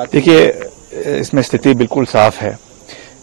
देखिए, इसमें स्थिति बिल्कुल साफ़ है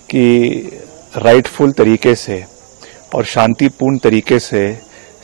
कि राइटफुल तरीके से और शांतिपूर्ण तरीके से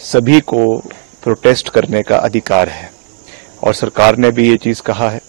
सभी को प्रोटेस्ट करने का अधिकार है। और सरकार ने भी ये चीज़ कहा है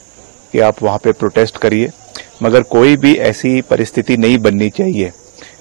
कि आप वहाँ पे प्रोटेस्ट करिए। मगर कोई भी ऐसी परिस्थिति नहीं बननी चाहिए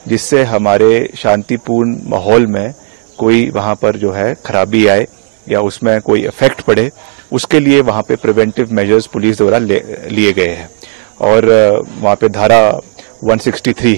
जिससे हमारे शांतिपूर्ण माहौल में कोई वहाँ पर जो है खराबी आए या उसमें कोई इफ़ेक्ट पड़े। उसके लिए वहाँ पे प्रिवेंटिव मेजर्स पुलिस द्वारा लिए गए हैं। और वहाँ पे धारा 163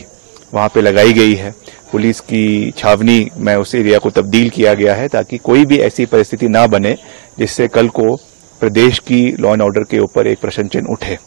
वहाँ पे लगाई गई है। पुलिस की छावनी में उस एरिया को तब्दील किया गया है ताकि कोई भी ऐसी परिस्थिति ना बने जिससे कल को प्रदेश की लॉ एंड ऑर्डर के ऊपर एक प्रश्न चिन्ह उठे।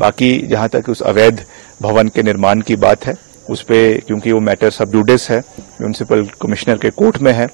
बाकी जहाँ तक उस अवैध भवन के निर्माण की बात है, उस पर क्योंकि वो मैटर सब जुडिस है म्यूनिसिपल कमिश्नर के कोर्ट में है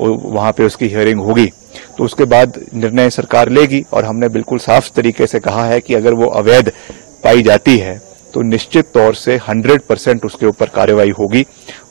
वहाँ पे उसकी हियरिंग होगी। तो उसके बाद निर्णय सरकार लेगी और हमने बिल्कुल साफ़ तरीके से कहा है कि अगर वो अवैध पाई जाती है तो निश्चित तौर से 100 परसेंट उसके ऊपर कार्रवाई होगी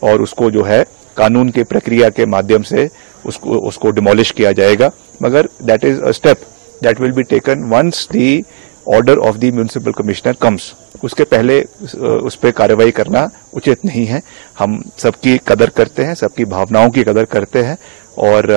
और उसको जो है कानून की प्रक्रिया के माध्यम से उसको उसको डिमोलिश किया जाएगा। मगर that is a step that will be taken once the order of the municipal commissioner comes उसके पहले उस पर कार्रवाई करना उचित नहीं है। हम सबकी कदर करते हैं, सबकी भावनाओं की कदर करते हैं और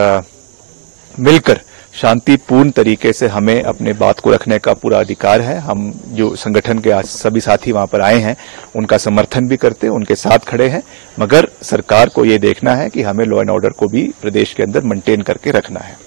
मिलकर शांतिपूर्ण तरीके से हमें अपने बात को रखने का पूरा अधिकार है। हम जो संगठन के सभी साथी वहाँ पर आए हैं, उनका समर्थन भी करते हैं, उनके साथ खड़े हैं। मगर सरकार को ये देखना है कि हमें लॉ एंड ऑर्डर को भी प्रदेश के अंदर मेंटेन करके रखना है।